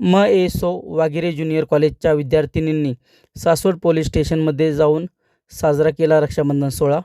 म. ए. सो वागिरे ज्युनियर कॉलेजच्या विद्यार्थिनींनी सासवड पोलीस स्टेशनमध्ये जाऊन साजरा केला रक्षाबंधन सोहळा.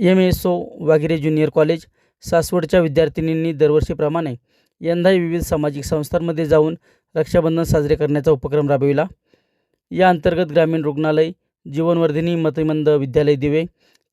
M. S O Waghire junior college सासवडच्या विद्यार्थिनींनी दरवर्षीप्रमाणे यंदाही विविध सामाजिक संस्थांमध्ये जाऊन रक्षाबंधन साजरे करण्याचा उपक्रम राबविला. या अंतर्गत ग्रामीण रुग्णालय जीवनवर्धिनी मतिमंद विद्यालय दिवे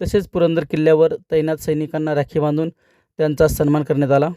तसेच पुरंदर किल्ल्यावर तैनात सैनिकांना राखी बांधून त्यांचा सन्मान करण्यात आला.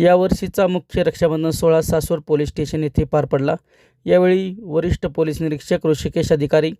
यावर्षीचा मुख्य रक्षाबंधन सोहळा सासवड पोलीस स्टेशन येथे पार पडला. यावेळी वरिष्ठ पोलीस निरीक्षक ऋषिकेश अधिकारी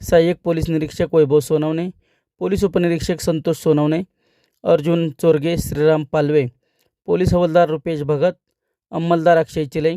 सहाय्यक पोलीस निरीक्षक वैभव सोनवणे पोलीस उपनिरीक्षक संतोष सोनवणे अर्जुन चोरगे श्रीराम पालवे पोलीस हवालदार रुपेश भगत अंमलदार अक्षय चिले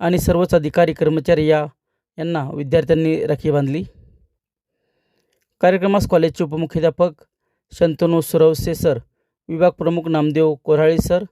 आणि सर्वच अधिकारी कर्मचारी या यांना विद्यार्थ्यांनी राखी बांधली. कार्यक्रमास कॉलेजचे उपमुख्याध्यापक शंतनू सुरवसे सर विभाग प्रमुख नामदेव कोराळी सर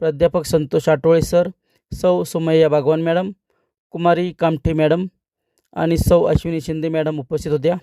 प्राध्यापक संतोष आटोळे सर सौ सुमय्या भागवान मॅडम कुमारी कामठे मॅडम आणि सौ अश्विनी शिंदे मॅडम उपस्थित होत्या.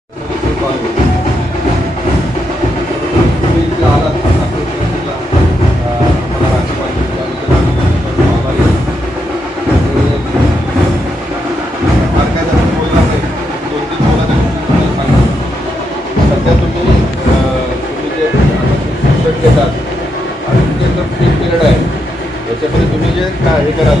जे काय हे कराल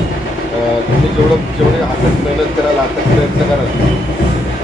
तुम्ही जेवढं जेवढे हातात मेहनत कराल हातात प्रयत्न कराल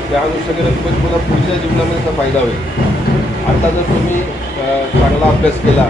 त्या अनुषंगाने तुम्ही तुम्हाला पुढच्या जीवनामध्ये त्याचा फायदा होईल. आता जर तुम्ही चांगला अभ्यास केला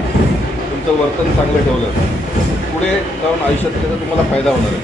तुमचं वर्तन चांगलं ठेवलं पुढे जाऊन आयुष्यात त्याचा तुम्हाला फायदा होणार आहे.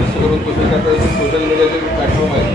असं करून तुम्ही आता सोशल मीडियाचे प्लॅटफॉर्म आहेत.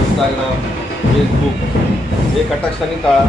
इंस्टाग्राम फेसबुक हे कटाक्षाने टाळा.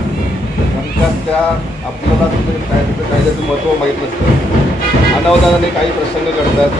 कारण का त्या आपल्याला तिथे काय तिथं महत्त्व माहीत नसतं. अनावधानाने काही प्रसंग घडतात.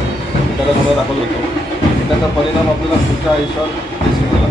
त्याला तुम्हाला दाखवत होतो. त्याचा परिणाम आपल्याला पुढच्या आयुष्यावर दिसून आला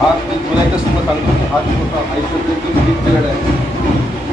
हा मी पुन्हा एकदा समजा सांगतो. हा छोटा आयुष्यातील जो पिरियड आहे.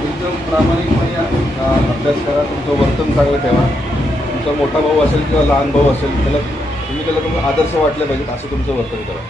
एकदम प्रामाणिकपणे अभ्यास करा. तुमचं वर्तन चांगलं ठेवा. तुमचा मोठा भाऊ असेल किंवा लहान भाऊ असेल त्याला तुम्ही त्याला तुम्हाला आदर्श वाटले पाहिजेत असं तुमचं वर्तन करा.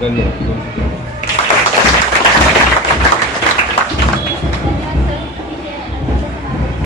धन्यवाद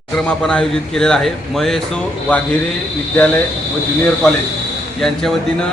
कार्यक्रम आपण आयोजित केलेला आहे. महेसो वाघेरे विद्यालय व ज्युनियर कॉलेज यांच्या वतीनं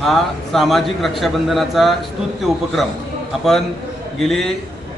हा सामाजिक रक्षाबंधनाचा स्तुत्य उपक्रम आपण गेली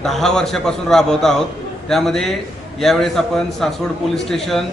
दहा वर्षापासून राबवत आहोत. त्यामध्ये यावेळेस आपण सासवड पोलीस स्टेशन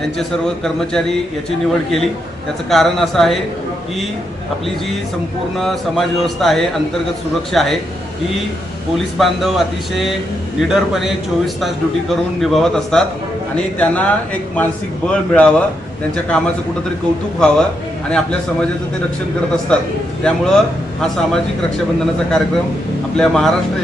यांचे सर्व कर्मचारी याची निवड केली. त्याचं कारण असं आहे की आपली जी संपूर्ण समाजव्यवस्था आहे अंतर्गत सुरक्षा आहे ही पोलीस बांधव अतिशय निडरपणे चोवीस तास ड्युटी करून निभावत असतात आणि त्यांना एक मानसिक बळ मिळावं त्यांच्या कामाचं कुठंतरी कौतुक व्हावं आणि आपल्या समाजाचं ते रक्षण करत असतात. त्यामुळं हा सामाजिक रक्षाबंधनाचा कार्यक्रम आपल्या महाराष्ट्र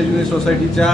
एज्युकेशन सोसायटीच्या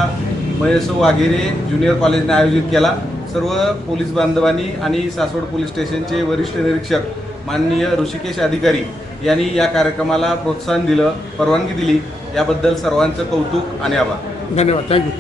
मयसो वाघेरे ज्युनियर कॉलेजने आयोजित केला. सर्व पोलीस बांधवांनी आणि सासवड पोलीस स्टेशनचे वरिष्ठ निरीक्षक माननीय ऋषिकेश अधिकारी यांनी या कार्यक्रमाला प्रोत्साहन दिलं परवानगी दिली. याबद्दल सर्वांचं कौतुक आणि आभार. धन्यवाद. थँक्यू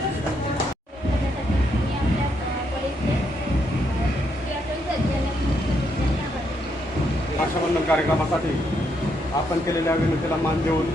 रक्षाबंधन कार्यक्रमासाठी आपण केलेल्या विनंतीला मान देऊन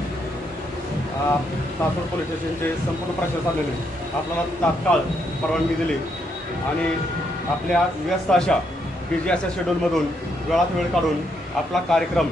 सासवड पोलीस स्टेशनचे संपूर्ण प्रशासनाने आपल्याला तात्काळ परवानगी दिली आणि आपल्या व्यस्त अशा बिझी अशा शेड्यूलमधून वेळात वेळ काढून आपला कार्यक्रम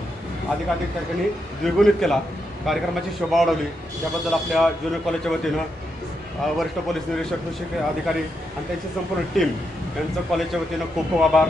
अधिकाधिक ठिकाणी द्विगुणित केला. कार्यक्रमाची शोभा वाढवली. त्याबद्दल आपल्या ज्युनियर कॉलेजच्या वतीनं वरिष्ठ पोलीस निरीक्षक कृषी अधिकारी आणि त्यांची संपूर्ण टीम यांचं कॉलेजच्या वतीनं खूप खूप आभार.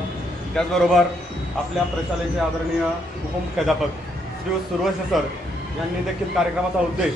त्याचबरोबर आपल्या प्रशालेचे आदरणीय उपमुख्याध्यापक श्री सुरवसे सर यांनी देखील कार्यक्रमाचा उद्देश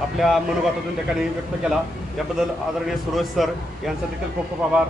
आपल्या मनोगतातून ठिकाणी व्यक्त केला. त्याबद्दल आदरणीय सुरज सर यांचा देखील खूप खूप आभार.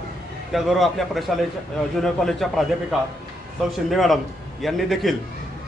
त्याचबरोबर आपल्या प्रशालेच्या ज्युनियर कॉलेजच्या प्राध्यापिका सौ शिंदे मॅडम यांनी देखील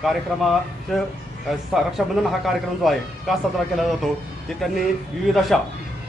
कार्यक्रमाचे रक्षाबंधन हा कार्यक्रम जो आहे का साजरा केला जातो ते त्यांनी विविध अशा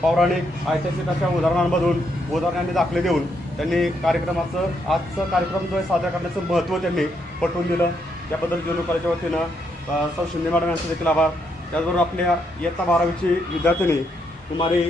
पौराणिक ऐतिहासिक अशा उदाहरणांमधून उदाहरणांनी दाखले देऊन त्यांनी कार्यक्रमाचं आजचं कार्यक्रम जो आहे साजरा करण्याचं महत्त्व त्यांनी पटवून दिलं. त्याबद्दल ज्युनियर कॉलेजच्या वतीनं सौ शिंदे मॅडम यांचा देखील आभार. त्याचबरोबर आपल्या इयत्ता बारावीची विद्यार्थिनी कुमारी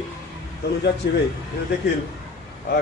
तनुजा चिवे यांनी देखील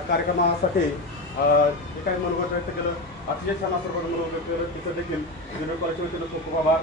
कार्यक्रमासाठी जे काही मनोगत व्यक्त केलं. अतिशय छान असं मनोगत व्यक्त तिथं देखील ज्युनियर कॉलेजच्या वतीनं खूप खूप आभार.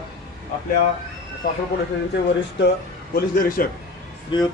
आपल्या सासवड पोलीस स्टेशनचे वरिष्ठ पोलीस निरीक्षक श्रीयुत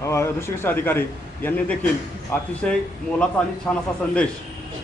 ऋषिकृष्ण ऋषिकेश अधिकारी यांनी देखील अतिशय मोलाचा आणि छान असा संदेश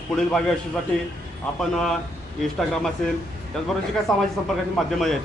पुढील भावी आयुष्यासाठी आपण इंस्टाग्राम असेल त्याचबरोबर जे काही सामाजिक संपर्काची माध्यमं आहेत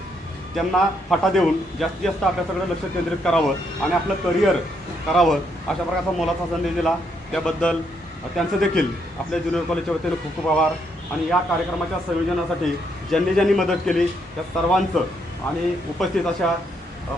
त्यांना फाटा देऊन जास्तीत जास्त अभ्यासाकडे लक्ष केंद्रित करावं आणि आपलं करिअर करावं अशा प्रकारचा मोलाचा संदेश दिला. त्याबद्दल त्यांचं देखील आपल्या ज्युनियर कॉलेजच्या वतीनं खूप खूप आभार. आणि या कार्यक्रमाच्या संयोजनासाठी ज्यांनी ज्यांनी मदत केली त्या सर्वांचं आणि उपस्थित अशा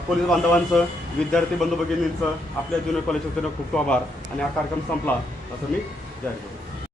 पोलीस बांधवांचं विद्यार्थी बंधू भगिनींचं आपल्या ज्युनियर कॉलेजच्या वतीनं खूप खूप आभार आणि हा कार्यक्रम संपला असं मी जाहीर करतो.